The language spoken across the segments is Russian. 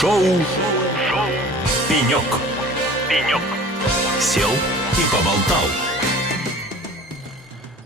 Шоу, Шоу. «Пенек». «Пенек». Сел и поболтал.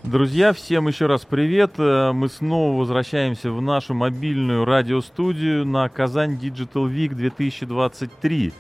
Друзья, всем еще раз привет. Э, Мы снова возвращаемся в нашу мобильную радиостудию на Казань Digital Week 2023.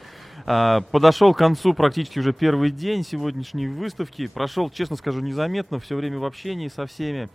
А, Подошел к концу практически уже первый день сегодняшней выставки. Прошел, честно скажу, незаметно, все время в общении со всеми.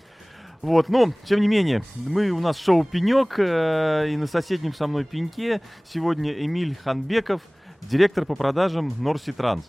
Вот, но, тем не менее, мы у нас шоу «Пенек», э, и на соседнем со мной пеньке сегодня Эмиль Ханбеков, директор по продажам Норси Транс.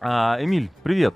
А, Эмиль, привет.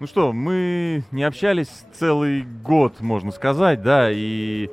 Ну что, мы не общались целый год, можно сказать, да, и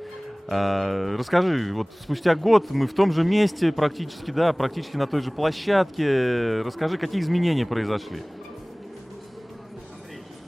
а, расскажи, вот спустя год мы в том же месте практически, да, практически на той же площадке. Расскажи, какие изменения произошли?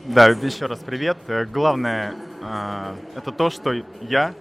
Да, еще раз привет. Э, Главное, а, это то, что я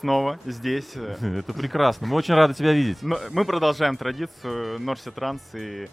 снова здесь. Э, Это прекрасно, мы очень рады тебя видеть. но Мы продолжаем традицию Норси Транс и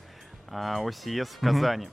а, OCS в. Казани.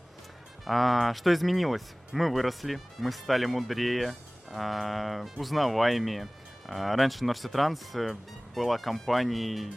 А, Что изменилось? Мы выросли, мы стали мудрее, а, узнаваемее. А, Раньше Норси Транс э, была компанией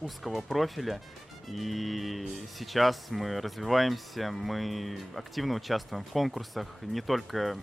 узкого профиля, и сейчас мы развиваемся, мы активно участвуем в конкурсах, не только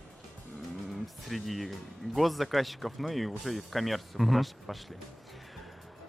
среди госзаказчиков, но и уже и в коммерцию Мгм. пош- пошли.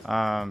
А,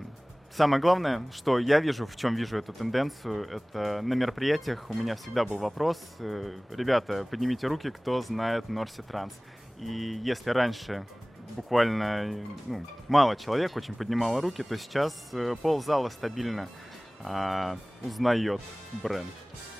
Самое главное, что я вижу, в чем вижу эту тенденцию, это на мероприятиях у меня всегда был вопрос, э, ребята, поднимите руки, кто знает Норси Транс. И если раньше буквально ну, мало человек очень поднимало руки, то сейчас э, ползала стабильно а, узнает бренд.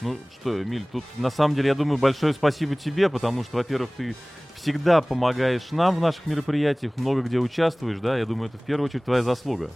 Ну что, Эмиль, тут на самом деле, я думаю, большое спасибо тебе, потому что, во-первых, ты всегда помогаешь нам в наших мероприятиях, много где участвуешь, да, я думаю, это в первую очередь твоя заслуга.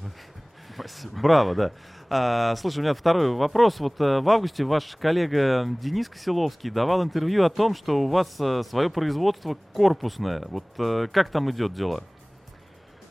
Спасибо. Браво, да. А, слушай, у меня второй вопрос. Вот э, в августе ваш коллега Денис Косиловский давал интервью о том, что у вас э, свое производство корпусное. Вот э, как там идет дело?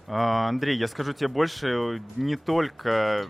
А, Андрей, я скажу тебе больше, не только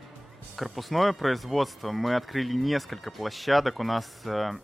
корпусное производство, мы открыли несколько площадок, у нас э,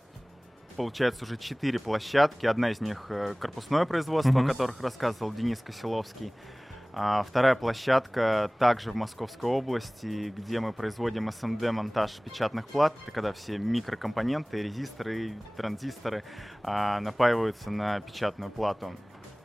получается уже четыре площадки, одна из них э, корпусное производство, Мгм. о которых рассказывал Денис Косиловский, А вторая площадка также в Московской области, где мы производим SMD-монтаж печатных плат. Это когда все микрокомпоненты, резисторы, транзисторы а, напаиваются на печатную плату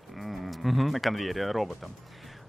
Мгм. на конвейере роботом.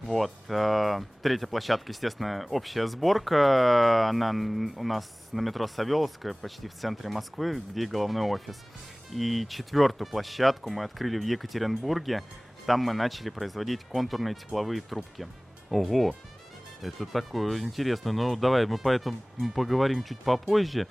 Вот. э, Третья площадка, естественно, общая сборка. Она у нас на метро Савеловская, почти в центре Москвы, где и головной офис. И четвертую площадку мы открыли в Екатеринбурге. Там мы начали производить контурные тепловые трубки. Ого, это такое интересное. Ну, давай, мы поэтому поговорим чуть попозже.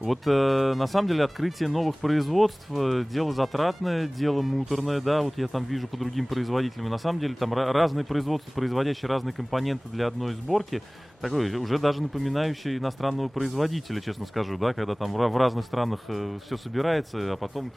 Вот э, на самом деле открытие новых производств э, дело затратное, дело муторное, да, вот я там вижу по другим производителям. На самом деле там ра- разные производства, производящие разные компоненты для одной сборки, такой же- уже даже напоминающий иностранного производителя, честно скажу, да, когда там в, в разных странах все собирается, а потом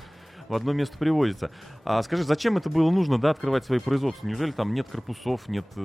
в одно место привозится. А скажи, зачем это было нужно, да, открывать свои производства? Неужели там нет корпусов, нет э,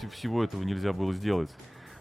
вс- всего этого нельзя было сделать?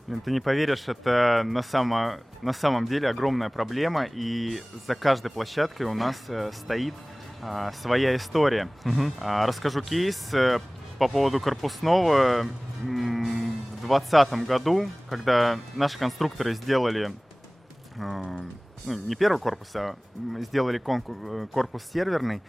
Ты не поверишь, это на, само, на самом деле огромная проблема, и за каждой площадкой у нас э, стоит а, своя история. А, Расскажу кейс э, по поводу корпусного. В 2020 году, когда наши конструкторы сделали э, ну, не первый корпус, а сделали э, корпус серверный,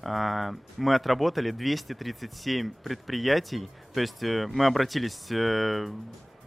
а, мы отработали 237 предприятий, то есть мы обратились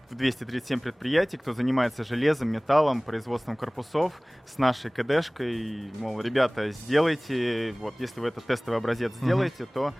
в 237 предприятий, кто занимается железом, металлом, производством корпусов с нашей КДшкой, мол, ребята, сделайте, вот если вы этот тестовый образец Мгм. сделаете, то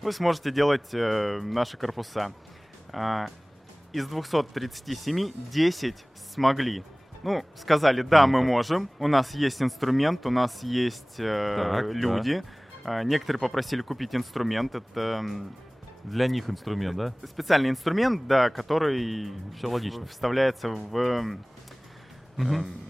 вы сможете делать э, наши корпуса. А, из 237 10 смогли. Ну, сказали, да, мы Ну-ка. можем, у нас есть инструмент, у нас есть э, Так, да. люди. А, некоторые попросили купить инструмент, это Для них инструмент, да? специальный инструмент, да, который Всё логично. вставляется в, эм, Мгм. эм,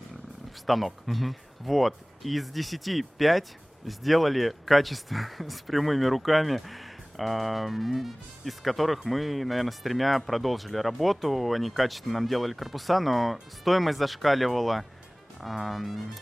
в станок. Мгм. Вот. Из 10 5 сделали качество с прямыми руками, ам, из которых мы, наверное, с тремя продолжили работу. Они качественно нам делали корпуса, но стоимость зашкаливала,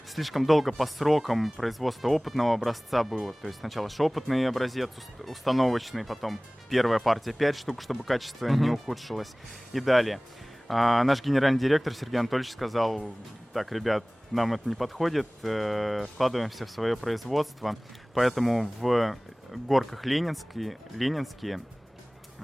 слишком долго по срокам производства опытного образца было. То есть сначала же опытный образец установочный, потом первая партия 5 штук, чтобы качество mm-hmm. не ухудшилось и далее. А наш генеральный директор Сергей Анатольевич сказал, так, ребят, нам это не подходит, э, вкладываемся в свое производство, поэтому в горках Ленинские, Ленинские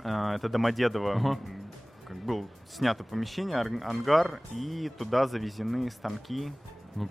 э, это Домодедово, uh-huh. как был снято помещение, ангар, и туда завезены станки ну,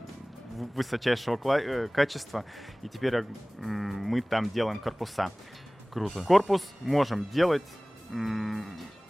высочайшего э, качества, и теперь э, мы там делаем корпуса. Круто. Корпус можем делать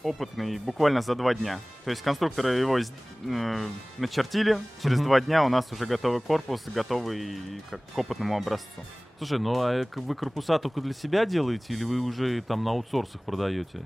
опытный буквально за два дня. То есть конструкторы его э, начертили, через mm-hmm. два дня у нас уже готовый корпус, готовый как, к опытному образцу. Слушай, ну а вы корпуса только для себя делаете или вы уже там на аутсорсах продаете?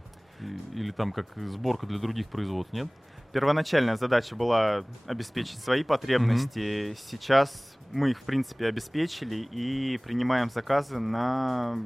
Или там как сборка для других производств, нет? Первоначальная задача была обеспечить свои потребности. Mm-hmm. Сейчас мы их, в принципе, обеспечили и принимаем заказы на,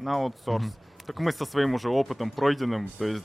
на аутсорс. Mm-hmm. Только мы со своим уже опытом пройденным, то есть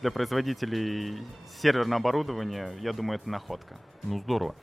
для производителей серверное оборудование, я думаю, это находка. Ну, здорово.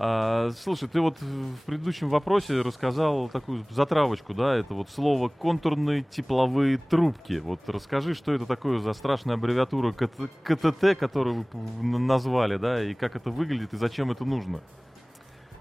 А, слушай, ты вот в предыдущем вопросе рассказал такую затравочку, да, это вот слово контурные тепловые трубки. Вот расскажи, что это такое за страшная аббревиатура КТТ, которую вы назвали, да, и как это выглядит, и зачем это нужно?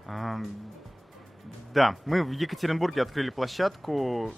А, да, мы в Екатеринбурге открыли площадку.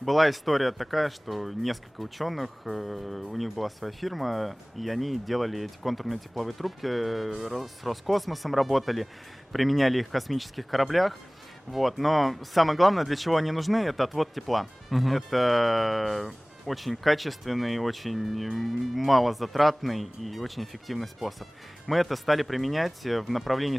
Была история такая, что несколько ученых, э, у них была своя фирма, и они делали эти контурные тепловые трубки, э, с Роскосмосом работали, применяли их в космических кораблях. Вот. Но самое главное, для чего они нужны, это отвод тепла. Угу. Это очень качественный, очень малозатратный и очень эффективный способ. Мы это стали применять в направлении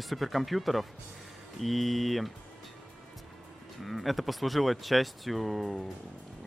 суперкомпьютеров. И это послужило частью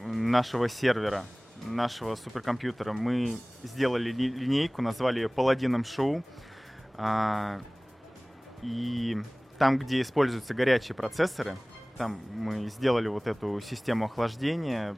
нашего сервера, нашего суперкомпьютера. Мы сделали линейку, назвали ее Паладином Шоу. А, и там, где используются горячие процессоры, там мы сделали вот эту систему охлаждения,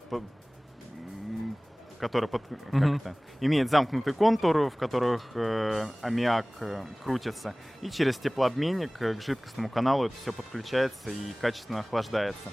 которая под, mm-hmm. как имеет замкнутый контур, в которых э, аммиак э, крутится, и через теплообменник э, к жидкостному каналу это все подключается и качественно охлаждается.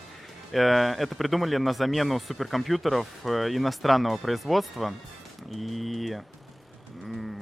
Э, это придумали на замену суперкомпьютеров э, иностранного производства, и э,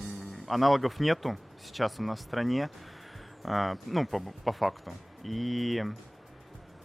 аналогов нету сейчас у нас в стране, э, ну, по, по факту. И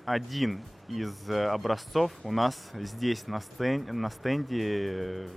один из э, образцов у нас здесь на, стен, на стенде э,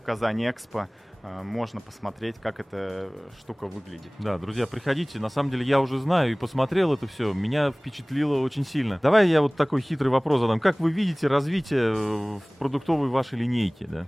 в Казани Экспо э, можно посмотреть, как эта штука выглядит. Да, друзья, приходите. На самом деле я уже знаю и посмотрел это все. Меня впечатлило очень сильно. Давай я вот такой хитрый вопрос задам. Как вы видите развитие в продуктовой вашей линейке? Да?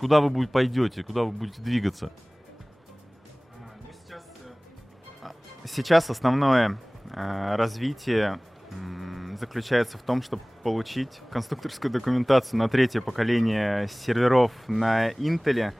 Куда вы будете пойдете? Куда вы будете двигаться? А, ну, сейчас, сейчас основное развитие заключается в том, чтобы получить конструкторскую документацию на третье поколение серверов на Intel.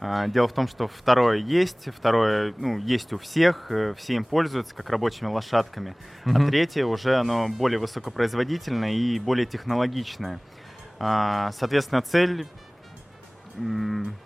А, дело в том, что второе есть, второе ну, есть у всех, э, все им пользуются как рабочими лошадками, mm-hmm. а третье уже оно более высокопроизводительное и более технологичное. А, соответственно, цель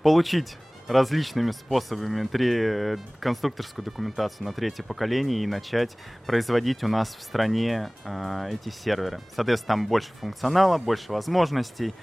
получить различными способами три, конструкторскую документацию на третье поколение и начать производить у нас в стране э, эти серверы. Соответственно, там больше функционала, больше возможностей.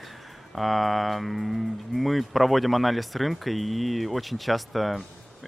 Э, мы проводим анализ рынка и очень часто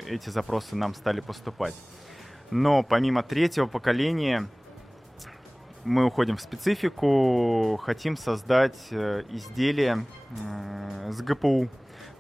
эти запросы нам стали поступать. Но помимо третьего поколения мы уходим в специфику, хотим создать э, изделие э, с ГПУ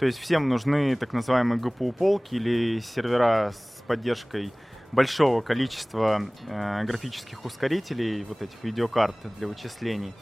то есть всем нужны так называемые GPU-полки или сервера с поддержкой большого количества э, графических ускорителей, вот этих видеокарт для вычислений.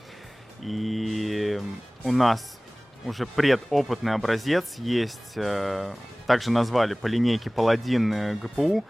И у нас уже предопытный образец есть, э, также назвали по линейке Paladin GPU.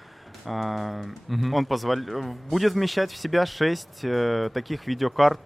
Э, угу. Он позволь... будет вмещать в себя 6 э, таких видеокарт.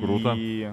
Круто. И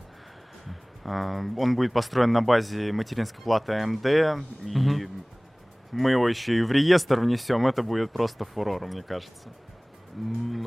он будет построен на базе материнской платы AMD, и угу. мы его еще и в реестр внесем, это будет просто фурор, мне кажется.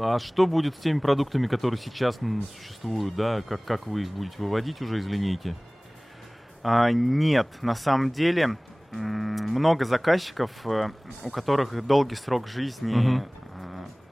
А что будет с теми продуктами, которые сейчас существуют, да? Как, как вы их будете выводить уже из линейки? А, нет, на самом деле много заказчиков, э, у которых долгий срок жизни угу.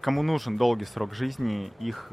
кому нужен долгий срок жизни их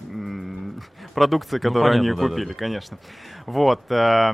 продукции, ну, которую ну, понятно, они купили, да, да. конечно. Вот. Э,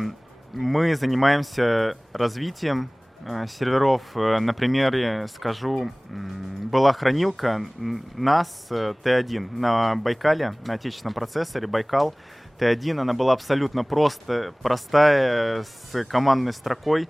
мы занимаемся развитием э, серверов. Э, на примере скажу, была хранилка NAS T1 на Байкале, на отечественном процессоре Байкал T1. Она была абсолютно просто, простая, с командной строкой.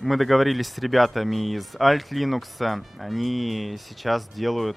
Мы договорились с ребятами из Alt Linux. Они сейчас делают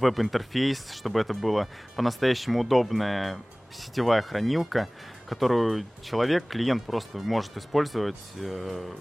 веб-интерфейс, чтобы это было по-настоящему удобная сетевая хранилка, которую человек, клиент просто может использовать э,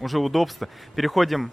уже удобство. Переходим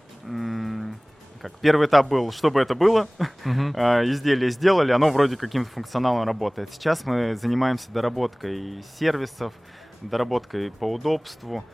как первый этап был, чтобы это было, uh-huh. изделие сделали, оно вроде каким-то функционалом работает. Сейчас мы занимаемся доработкой сервисов, доработкой по удобству,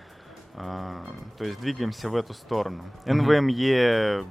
а, то есть двигаемся в эту сторону. Uh-huh. NVMe,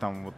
там вот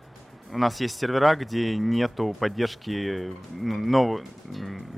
у нас есть сервера, где нету поддержки ну, нов,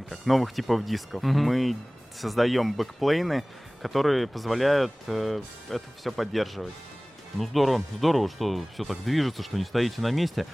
как, новых типов дисков. Mm-hmm. Мы создаем бэкплейны, которые позволяют э, это все поддерживать. Ну здорово, здорово, что все так движется, что не стоите на месте.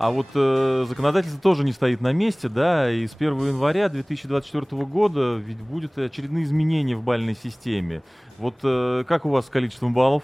А вот э, законодательство тоже не стоит на месте, да, и с 1 января 2024 года ведь будут очередные изменения в бальной системе. Вот э, как у вас с количеством баллов?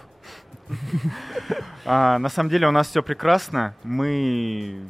А, на самом деле у нас все прекрасно. Мы,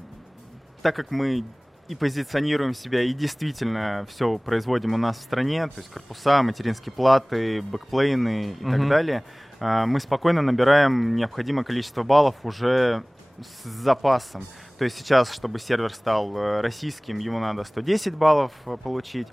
так как мы и позиционируем себя, и действительно все производим у нас в стране, то есть корпуса, материнские платы, бэкплейны и так далее, а, мы спокойно набираем необходимое количество баллов уже с запасом. То есть сейчас, чтобы сервер стал э, российским, ему надо 110 баллов э, получить,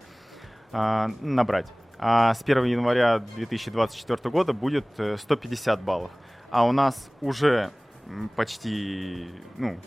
а, набрать. А с 1 января 2024 года будет 150 э, баллов а у нас уже почти, ну,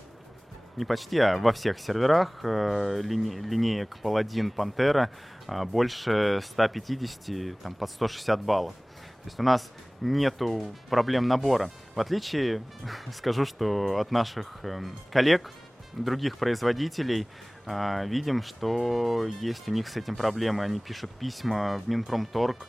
не почти, а во всех серверах лине, линеек Paladin, Pantera э, больше 150, там, под 160 баллов. То есть у нас нету проблем набора. В отличие, скажу, что от наших э, коллег, других производителей, э, видим, что есть у них с этим проблемы. Они пишут письма в Минпромторг,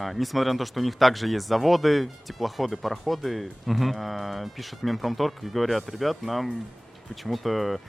а, несмотря на то, что у них также есть заводы, теплоходы, пароходы, угу. а, пишут Минпромторг и говорят, ребят, нам почему-то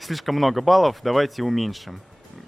слишком много баллов, давайте уменьшим.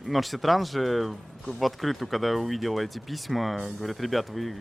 Норситранс же в открытую, когда увидела эти письма, говорит, ребят, вы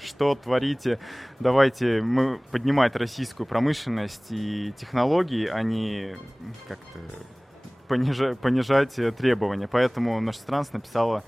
что творите, давайте мы поднимать российскую промышленность и технологии, а не как-то понижать, понижать требования. Поэтому Норситранс написала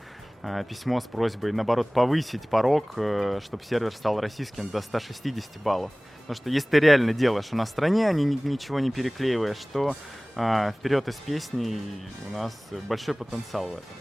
Э, письмо с просьбой, наоборот, повысить порог, э, чтобы сервер стал российским до 160 баллов. Потому что если ты реально делаешь у нас в стране, а не, ничего не переклеиваешь, то а, вперед из песни у нас большой потенциал в этом.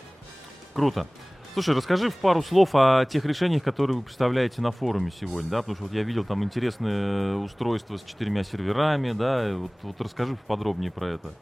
Круто. Слушай, расскажи в пару слов о тех решениях, которые вы представляете на форуме сегодня, да, потому что вот я видел там интересное устройство с четырьмя серверами, да, вот, вот расскажи подробнее про это.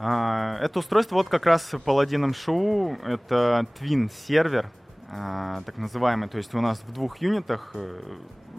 А, это устройство вот как раз Paladin MSHU, это Twin сервер, а, так называемый, то есть у нас в двух юнитах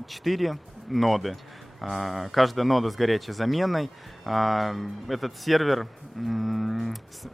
4 э, ноды. А, каждая нода с горячей заменой. Этот сервер,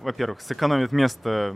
во-первых, сэкономит место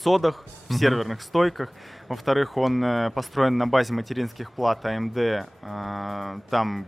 в цодах, в серверных стойках. Во-вторых, он э, построен на базе материнских плат AMD. Там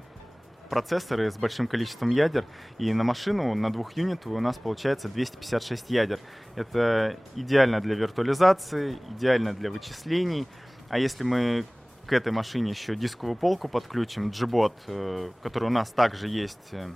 процессоры с большим количеством ядер, и на машину, на двух юнитов у нас получается 256 ядер. Это идеально для виртуализации, идеально для вычислений. А если мы к этой машине еще дисковую полку подключим, Gbot, э, который у нас также есть, э,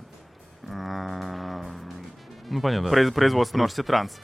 ну, понятно, производство North Trans, а,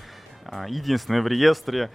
единственное в реестре,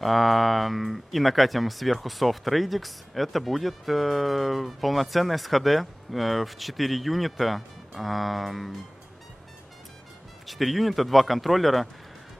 и накатим сверху софт Radix, это будет э, полноценный SHD э, в 4 юнита. В 4 юнита, 2 контроллера.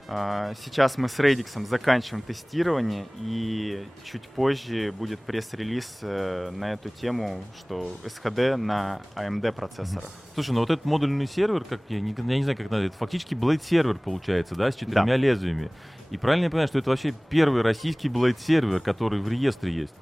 Э, сейчас мы с Radix заканчиваем тестирование, и чуть позже будет пресс-релиз э, на эту тему, что SHD на AMD процессорах. Слушай, ну вот этот модульный сервер, как я не, я не знаю, как надо, это фактически Blade сервер получается, да, с четырьмя да. лезвиями. И правильно я понимаю, что это вообще первый российский Blade сервер, который в реестре есть?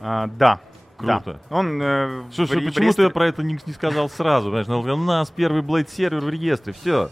А, да. Круто. Да. Он, э, Слушай, в, почему в реестре... ты про это не, не сказал сразу? Знаешь, ну, у нас первый Blade сервер в реестре, все.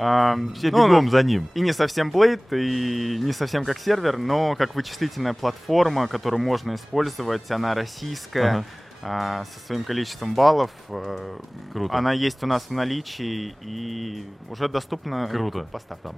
А, Все ну, бегом за ним. И не совсем Blade, и не совсем как сервер, но как вычислительная платформа, которую можно использовать, она российская. Ага. а, со своим количеством баллов. Э, Круто. Она есть у нас в наличии и уже доступна Круто. Там,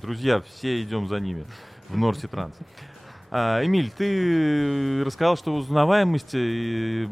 друзья, все идем за ними в Норси Транс. А, Эмиль, ты рассказал, что узнаваемость э,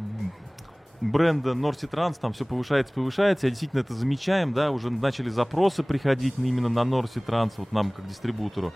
бренда Норси Транс там все повышается, повышается. Я действительно это замечаем, да, уже начали запросы приходить именно на Норси Транс, вот нам как дистрибутору.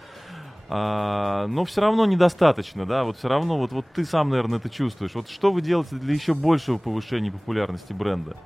А, но все равно недостаточно, да, вот все равно, вот, вот ты сам, наверное, это чувствуешь. Вот что вы делаете для еще большего повышения популярности бренда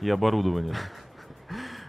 и оборудования?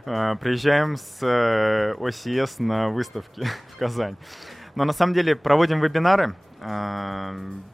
А, Приезжаем с э, OCS на выставки в Казань. Но на самом деле проводим вебинары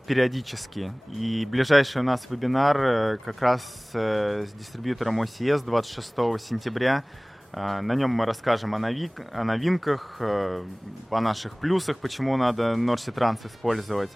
периодически. И ближайший у нас вебинар э, как раз э, с дистрибьютором OCS 26 сентября. А, На нем мы расскажем о, новик- о новинках, э, о наших плюсах, почему надо Норси Транс использовать.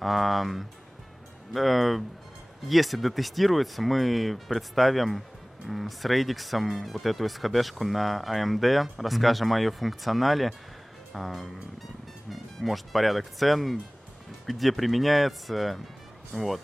Э, Если дотестируется, мы представим с Radix вот эту SHD-шку на AMD, расскажем о ее функционале, может порядок цен, где применяется, вот.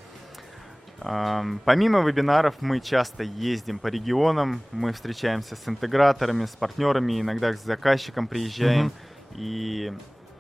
Помимо вебинаров мы часто ездим по регионам, мы встречаемся с интеграторами, с партнерами, иногда с заказчиком приезжаем Мгм. и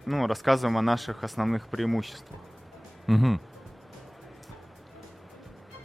ну, рассказываем о наших основных преимуществах. Мгм.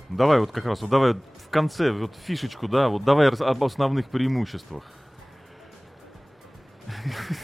Давай вот как раз, вот давай в конце вот фишечку, да, вот давай об основных преимуществах.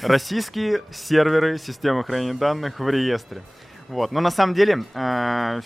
Российские серверы системы хранения данных в реестре. Вот. Но на самом деле э,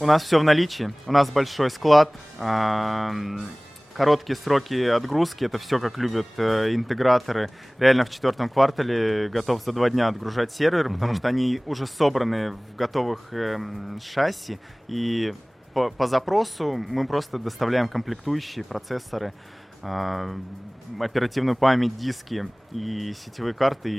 у нас все в наличии. У нас большой склад. эм, Короткие сроки отгрузки, это все как любят э, интеграторы. Реально в четвертом квартале готов за два дня отгружать сервер, потому Мгм. что они уже собраны в готовых эм, шасси. И по, по запросу мы просто доставляем комплектующие процессоры, оперативную память, диски и сетевые карты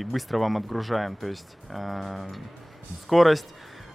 и быстро вам отгружаем. То есть а, скорость.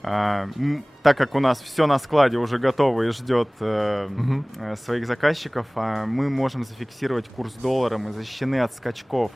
м, так как у нас все на складе уже готово и ждет э, э, своих заказчиков, а, мы можем зафиксировать курс доллара, мы защищены от скачков,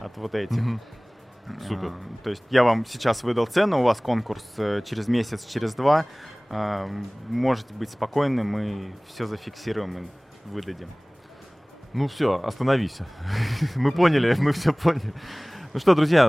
от вот этих. Мгм. Супер. То есть я вам сейчас выдал цену, у вас конкурс э, через месяц, через два. Можете быть спокойны, мы все зафиксируем и выдадим. Ну все, остановись. Мы поняли, мы все поняли. Ну что, друзья,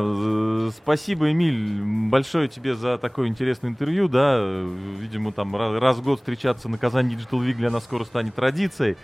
спасибо, Эмиль, большое тебе за такое интересное интервью, да, видимо, там ра- раз в год встречаться на Казань Digital Week для нас скоро станет традицией.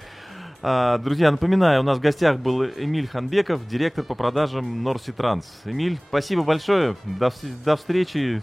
А, друзья, напоминаю, у нас в гостях был Эмиль Ханбеков, директор по продажам Норси Транс. Эмиль, спасибо большое, до, до встречи,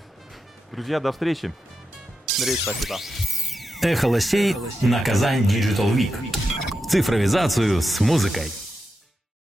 друзья, до встречи. Андрей, спасибо. Эхо Лосей на Казань Digital Week. Цифровизацию с музыкой.